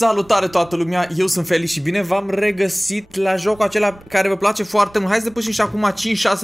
Salutare toată lumea, eu sunt Felix și bine v-am regăsit la jocul acela care vă place foarte mult. Hai să depunem și acum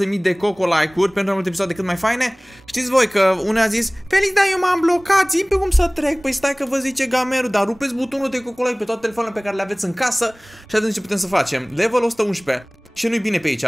5-6 mii de coco like-uri pentru multe episoade cât mai faine. Știți voi că unul a zis, Felix, da, eu m-am blocat, zi pe cum să trec. Păi stai că vă zice gamerul, dar rupeți butonul de coco like pe toate telefoanele pe care le aveți în casă și atunci ce putem să facem. Level 111. Și nu-i bine pe aici.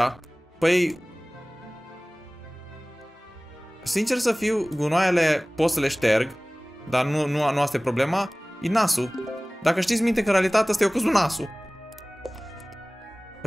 Păi... Sincer să fiu, gunoaiele pot să le șterg, dar nu, nu, nu asta e problema. E nasul. Dacă știți minte că în realitate asta e o căzut nasul.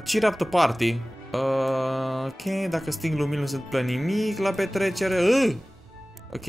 Cheer up the party. Uh, ok, dacă sting lumini nu se întâmplă nimic la petrecere. Uh! Ok.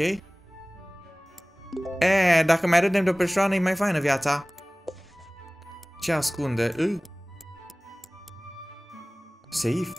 E, dacă mai râdem de o persoană, e mai faină viața. Ce ascunde? Uh. Safe.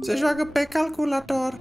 Se joacă pe calculator.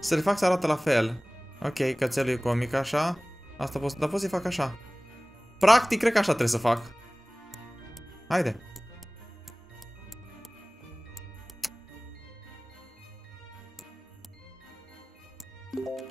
Să le fac să arată la fel. Ok, cățelul e comic așa. Asta pot, dar pot să-i fac așa. Practic, cred că așa trebuie să fac. Haide.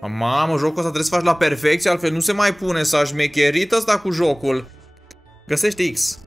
Mamă, jocul ăsta trebuie să faci la perfecție, altfel nu se mai pune să șmecherit ăsta cu jocul. Găsește X.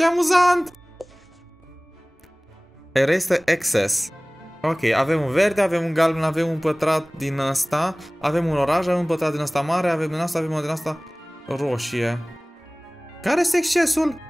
Ce amuzant! Erase excess. Ok, avem un verde, avem un galben, avem un pătrat din asta, avem un oranj, avem un pătrat din asta mare, avem din asta, avem un din asta roșie. Care este excesul?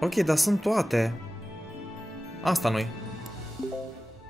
Ok, dar sunt toate. Asta nu-i.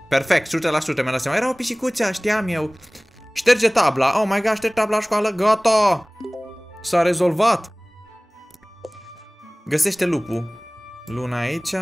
Perfect, șute la șute, mi-a Era o pisicuță, știam eu. Șterge tabla. Oh my god, șterge tabla școală, gata! S-a rezolvat. Găsește lupul. Luna aici.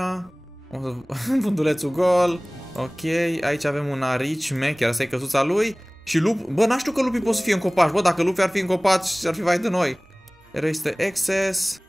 Fundulețul gol. Ok, aici avem un arici mecher, asta e căsuța lui. Și lup... Bă, n-aș știu că lupii pot să fie în copaci. Bă, dacă lupii ar fi în copaci, ar fi vai de noi. Erase excess.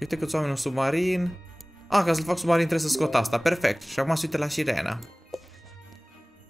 Uite câți oameni un submarin. Ah, ca să-l fac submarin trebuie să scot asta. Perfect. Și acum se uite la sirena.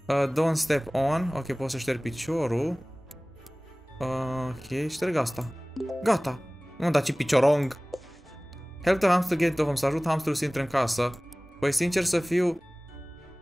Uh, don't step on. Ok, pot să șterg piciorul. Uh, ok, șterg asta. Gata. Nu, dar ce piciorong. Help the hamster get home, să ajut hamsterul să intre în casă. Păi, sincer să fiu...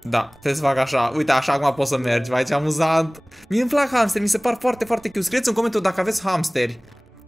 Da, trebuie să fac așa. Uite, așa acum poți să mergi. Vai, ce amuzant. Mie îmi plac hamster, mi se par foarte, foarte cute. Scrieți în comentariu dacă aveți hamsteri.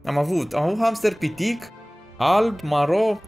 Am avut. Am avut hamster pitic, alb, maro,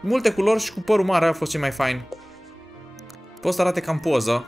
multe culori și cu părul mare a fost cei mai fain. Poți să arate cam poză.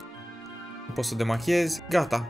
Poți să demachiezi. Gata.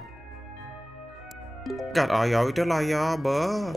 Gata, ia uite la ea, bă.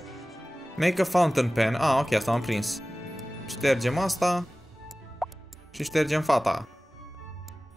Make a fountain pen. Ah, ok, asta am prins. Ștergem asta. Și ștergem fata.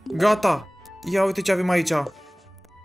Gata! Ia uite ce avem aici.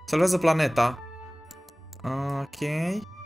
Salvează planeta. Ok.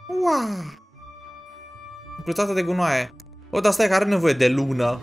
Wow! Plutată de gunoaie. O, dar stai că are nevoie de lună.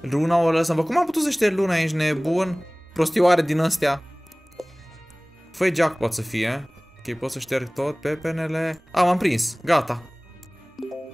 Luna o lăsăm. Bă, cum am putut să șterg luna? Ești nebun? Prostioare din astea. Făi jackpot să fie. Ok, pot să șterg tot pepenele. Am, am prins. Gata.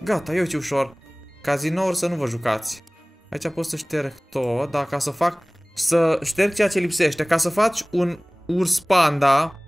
Gata, eu ce ușor. Cazinouri să nu vă jucați. Aici pot să șterg tot, dar ca să fac... Să șterg ceea ce lipsește. Ca să faci un urs panda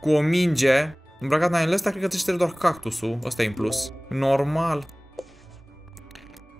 cu o minge îmbrăcat în ăsta, cred că te șterg doar cactusul. Ăsta e în plus. Normal.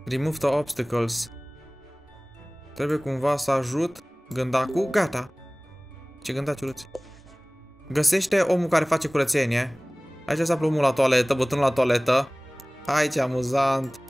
Remove the obstacles. Trebuie cumva să ajut gândacul. Gata. Ce gândaci urâți. Găsește omul care face curățenie. Aici se află omul la toaletă, bătrânul la toaletă. Hai ce amuzant.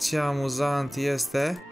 Ce amuzant este.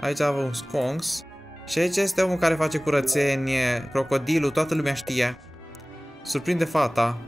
Aici avem un sconks. Și aici este omul care face curățenie. Crocodilul, toată lumea știe. Surprinde fata.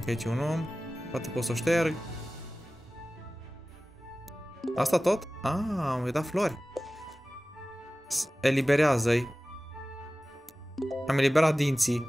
Ok, aici un om. Poate pot să o șterg. Asta tot? Ah, am dat flori. Eliberează-i. Am eliberat dinții.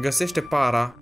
Găsește para.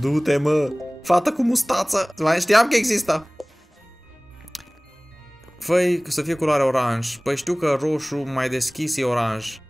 Du-te, mă! Fată cu mustață! Mai știam că există! Făi să fie culoare oranj. Păi știu că roșu mai deschis e oranj.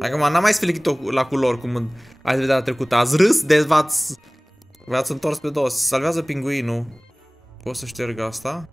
Acum n-am mai sfilichit la culori cum ați vedea trecută. Ați râs de v-ați... V-ați întors pe dos. Salvează pinguinul. Pot să șterg asta?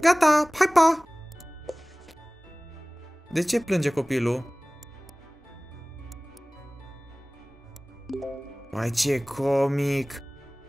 Gata! Hai pa! De ce plânge copilul? Mai ce comic!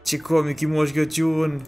Ce comic e Moș Crăciun!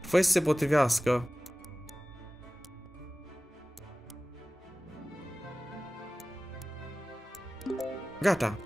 fă să se potrivească. Gata.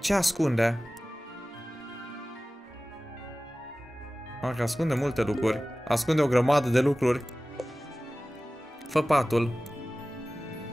Ce ascunde? Că ascunde multe lucruri. Ascunde o grămadă de lucruri. Fă patul.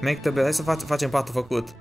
Make the bed. Hai să fac, facem patul făcut.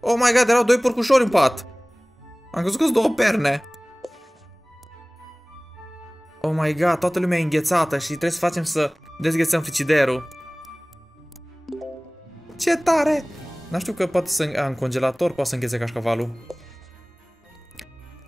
Oh my god, erau doi porcușori în pat. Am crezut că două perne. Oh my god, toată lumea e înghețată și trebuie să facem să dezghețăm frigiderul. Ce tare! Nu știu că poate să în congelator poate să înghețe cașcavalul.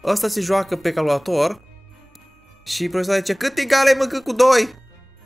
Ăsta se joacă pe calculator și profesorul zice, cât egale mă cu 2?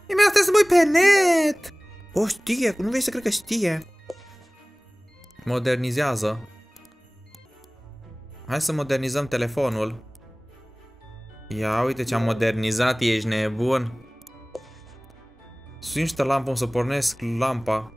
Nimeni trebuie să mă pe net! O știe, nu vrei să cred că știe. Modernizează. Hai să modernizăm telefonul. Ia uite ce am modernizat, ești nebun. Swinște lampa, să pornesc lampa.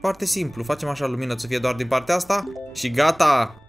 Foarte simplu, facem așa lumină să fie doar din partea asta și gata!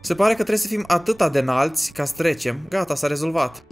Se pare că trebuie să fim atâta de înalți ca să trecem. Gata, s-a rezolvat.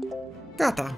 Gata.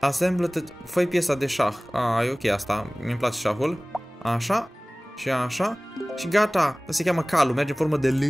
Asemblă-te... Fă piesa de șah. A, e ok asta. Mi-mi place șahul. Așa. Și așa. Și gata. Asta se cheamă calul. Merge în formă de L.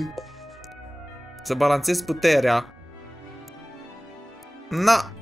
Să balancez puterea. Na.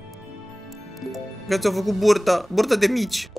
Că ți-au făcut burtă. Burtă de mici.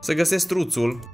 Să găsesc truțul.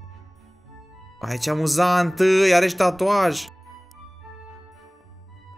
Aici amuzant. Are și tatuaj.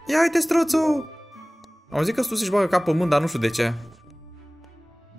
Ia uite struțul! Am zis că sus își bagă cap pe mânt, dar nu știu de ce.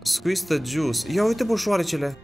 Squeeze the juice. Ia uite boșoarecele.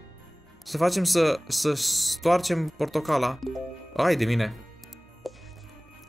Să facem să, să stoarcem portocala. Ai de mine.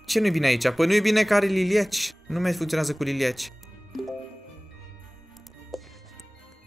Ce nu-i bine aici? Păi nu-i bine că are lilieci. Nu mai funcționează cu lilieci.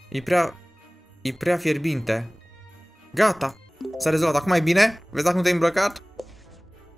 E prea... E prea fierbinte. Gata. S-a rezolvat. Acum e bine? Vezi dacă nu te-ai îmbrăcat?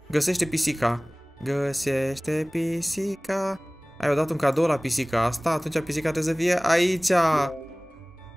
Găsește pisica. Găsește pisica. Ai dat un cadou la pisica asta, atunci pisica trebuie să fie aici.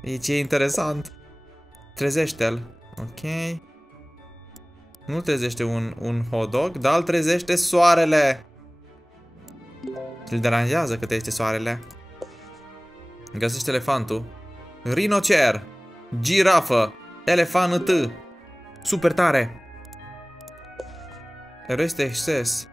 Aici e interesant. Trezește-l. Ok. Nu trezește un, un hot dog, dar îl trezește soarele. Îl deranjează cât este soarele. Găsește elefantul. Rinocer. Girafă. Elefant T. Super tare. Rest exces.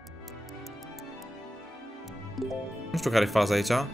Nu știu care e faza aici. Am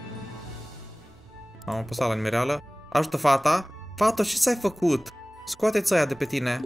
apăsat la nimereală. Ajută fata. Fata, ce ți-ai făcut? Scoate-ți aia de pe tine.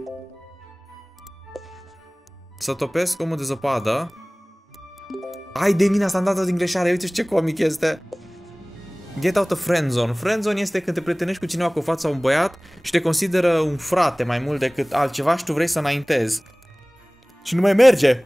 Să topesc omul de zăpadă. Ai de mine, asta am dat din greșeală. Uite ce comic este. Get out of friendzone. Friendzone este când te prietenești cu cineva cu fața un băiat și te consideră un frate mai mult decât altceva și tu vrei să înaintezi. Și nu mai merge.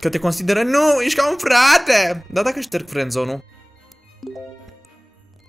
Că te consideră, nu, ești ca un frate! Dar dacă șterg friendzone-ul?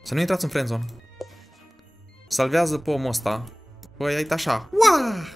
Să nu intrați în friendzone. Salvează pomul ăsta. Băi, ai așa. Uaa!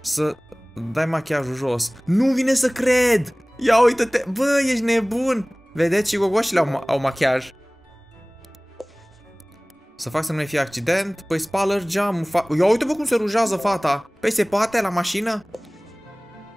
Să dai machiajul jos. Nu vine să cred! Ia uite-te! Bă, ești nebun! Vedeți, și gogoșile au, au machiaj. Să fac să nu mai fie accident. Păi spală geamul. Fa Ia uite bă cum se rujează fata. Păi se poate la mașină?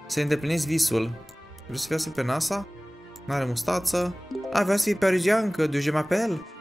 Să îndepliniți visul. Vreau să fie pe NASA? N-are mustață. A, vrea să fie parigiancă, de je m'appelle.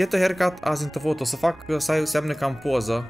Get a haircut as in the photo. Să fac să ai semne ca în poză.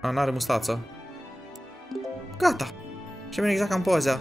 A, n-are mustață. Gata. Și bine exact ca în poza.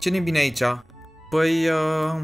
Ce ne bine aici? Păi... Uh...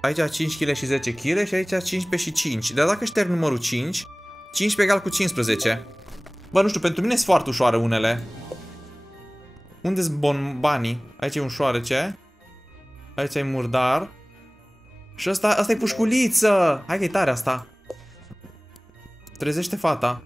Aici 5 kg și 10 kg și aici 15 și 5. Dar dacă șterg numărul 5, 15 egal cu 15. Bă, nu știu, pentru mine sunt foarte ușoare unele. unde sunt banii? Aici e un șoarece. Aici e murdar. Și asta, asta e pușculiță! Hai că e tare asta. Trezește fata.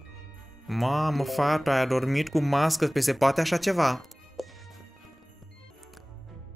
Mamă, fata, ai adormit cu mască, pe se poate așa ceva.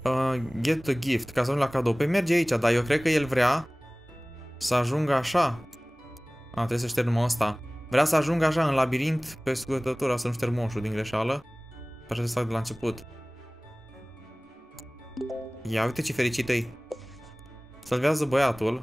Uh, get a gift, ca să nu la cadou. Păi merge aici, dar eu cred că el vrea să ajungă așa. A, trebuie să șterg numai asta. Vrea să ajungă așa în labirint pe scurtătura, să nu șterg moșul din greșeală. Așa să fac de la început. Ia uite ce fericit e. Salvează băiatul.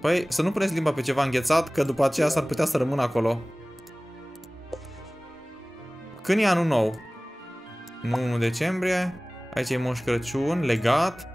Păi, să nu puneți limba pe ceva înghețat, că după aceea s-ar putea să rămână acolo. Când e anul nou? Nu 1 decembrie. Aici e Moș Crăciun, legat.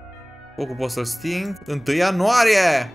Focul pot să-l sting. 1 ianuarie!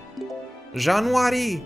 Januarii!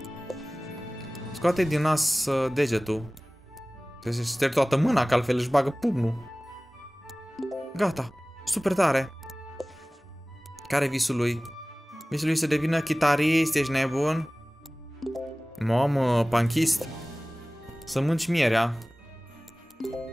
Scoate din nas uh, degetul. Trebuie să ștergi toată mâna, că altfel își bagă pumnul. Gata. Super tare. Care visul lui? Visul lui să devină chitarist, ești nebun? Mamă, panchist. Să mânci mierea.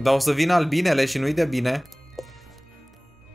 Dar o să vină albinele și nu-i de bine.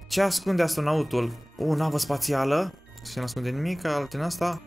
Ce ascunde astronautul? O navă spațială? Și nu ascunde nimic alt din asta.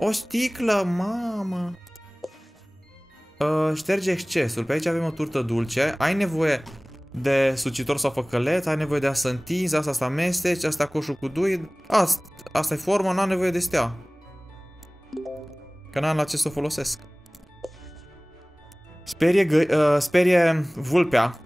O sticlă, mamă. Uh, șterge excesul. Pe aici avem o turtă dulce. Ai nevoie de sucitor sau făcăleț, ai nevoie de asta întinzi, asta să amesteci, asta coșul cu dui. Asta, asta e forma, n-am nevoie de stea. Că n-am la ce să o folosesc. Sperie, uh, sperie vulpea.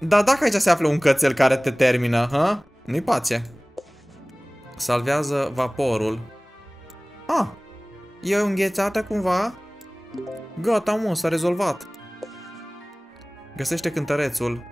Dar dacă aici se află un cățel care te termină, ha? Nu-i pace. Salvează vaporul. Ah, e înghețată cumva? Gata, mă, s-a rezolvat. Găsește cântărețul.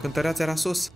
Cântăreața era sus.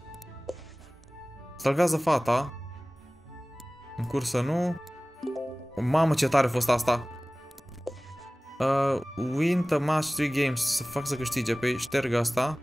Salvează fata. În cursă nu. Mamă, ce tare a fost asta. Uh, win the match 3 games. Să fac să câștige. Păi șterg asta.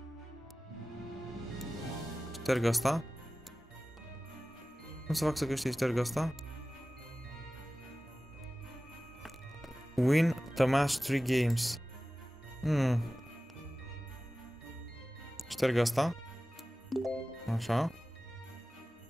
Șterg asta. Cum să fac să câștig șterg asta? Win the match 3 games. Hmm. Șterg asta. Așa.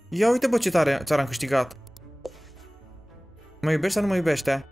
Ia uite bă ce tare ți-am câștigat. Mă iubește sau nu mă iubește?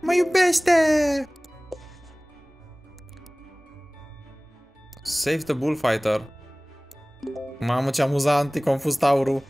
Mă iubește! Save the bullfighter. Mamă, ce amuzant, e confuz taurul.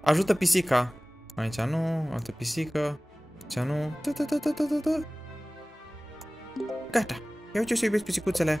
Ajută pisica. Aici nu, altă pisică. Aici nu. Gata. Ia uite să iubesc pisicuțele.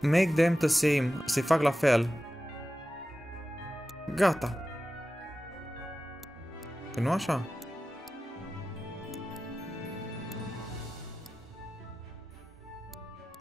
Make them the same. Să-i fac la fel. Gata. Că nu așa?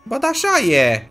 Bă, da așa e!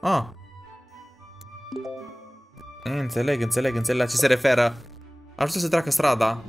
Ah. Înțeleg, înțeleg, înțeleg la ce se referă. Ajută să treacă strada.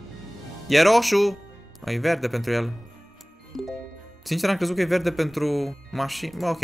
E roșu! A, e verde pentru el. Sincer am crezut că e verde pentru mașini. Bă, ok.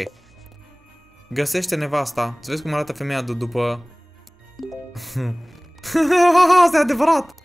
Găsește nevasta. Să vezi cum arată femeia după... Asta e adevărat!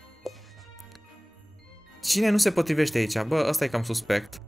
Cine nu se potrivește aici? Bă, ăsta e cam suspect.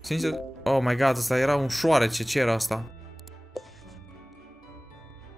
Sincer... Oh my god, ăsta era un șoarece. Ce era asta?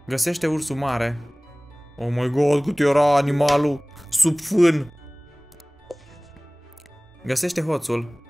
Găsește ursul mare. Oh my god, cât era animalul sub fân. Găsește hoțul.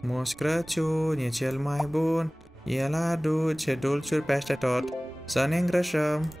Moș Crăciun e cel mai bun. El aduce dulciuri peste tot. Să ne îngrășăm.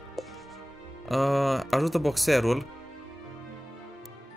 Uh, ajută boxerul.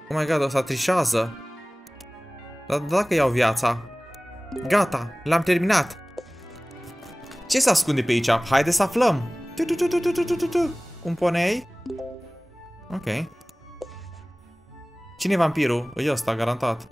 Oh my god, o să trișează. Dar dacă iau viața. Gata, l-am terminat. Ce se ascunde pe aici? Haide să aflăm. Un ponei? Ok. Cine e vampirul? E ăsta, garantat.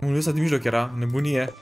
Unul ăsta din mijloc era, nebunie.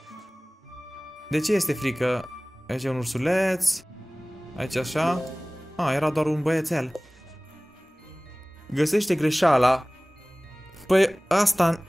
De ce este frică? Aici e un ursuleț. Aici așa. A, era doar un băiețel. Găsește greșeala. Păi, asta...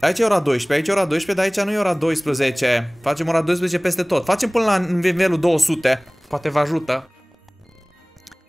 Aici e ora 12, aici e ora 12, dar aici nu e ora 12. Facem ora 12 peste tot. Facem până la nivelul 200. Poate vă ajută.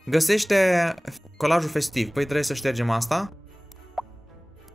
Găsește colajul festiv. Păi trebuie să ștergem asta.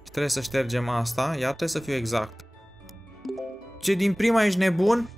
Și trebuie să ștergem asta. Iar trebuie să fiu exact. Ce din prima ești nebun?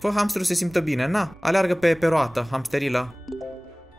Fă hamsterul să se simtă bine. Na, aleargă pe, pe roată, hamsterila.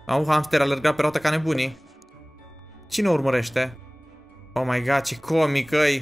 Au hamster alergat pe roată ca nebunii. Cine urmărește? Oh my god, ce comic -i.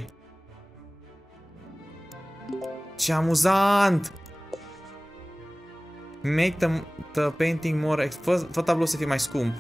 Ce amuzant! Make the, the painting more... Fă, fă tablou să fie mai scump.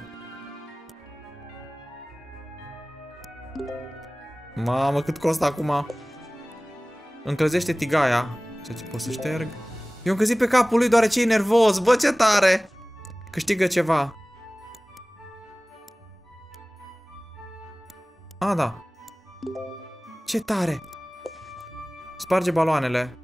Mamă, cât costă acum? Încălzește tigaia. Ceea ce pot să șterg. Eu am căzit pe capul lui deoarece e nervos. Bă, ce tare! Câștigă ceva. A, da. Ce tare! Sparge baloanele.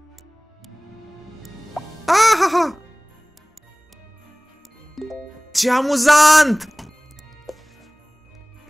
Ahaha! Ce amuzant!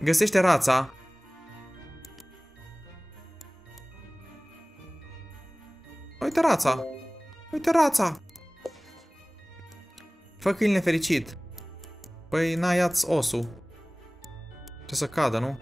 Găsește rața. Uite rața. Uite rața. Fă câinile fericit. Păi, na, ia-ți osul. Ce să cadă, nu?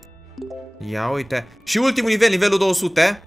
Ia uite. Și ultimul nivel, nivelul 200.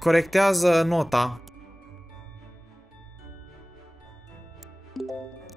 Corectează nota.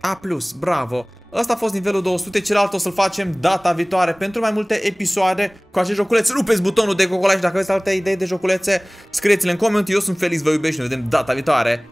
A+, bravo. Ăsta a fost nivelul 200, celălalt o să-l facem data viitoare pentru mai multe episoade cu acest joculeț. Rupeți butonul de cocolaj dacă aveți alte idei de joculețe, scrieți-le în coment. Eu sunt Felix, vă iubesc și ne vedem data viitoare.